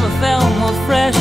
never felt more fresh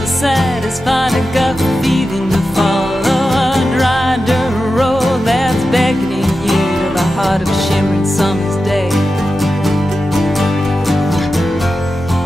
never satisfied. I got the feeling to follow a dry dirt road that's beckoning you to the heart of a shimmering summer's day.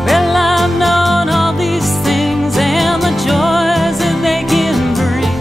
Well, I've known all these things and the joys that they can bring,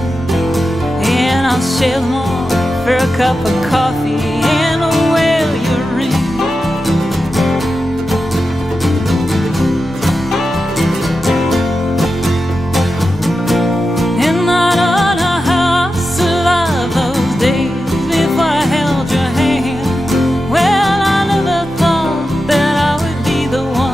and I'll share them all for a cup of coffee and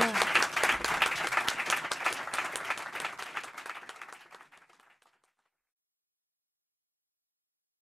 Yeah.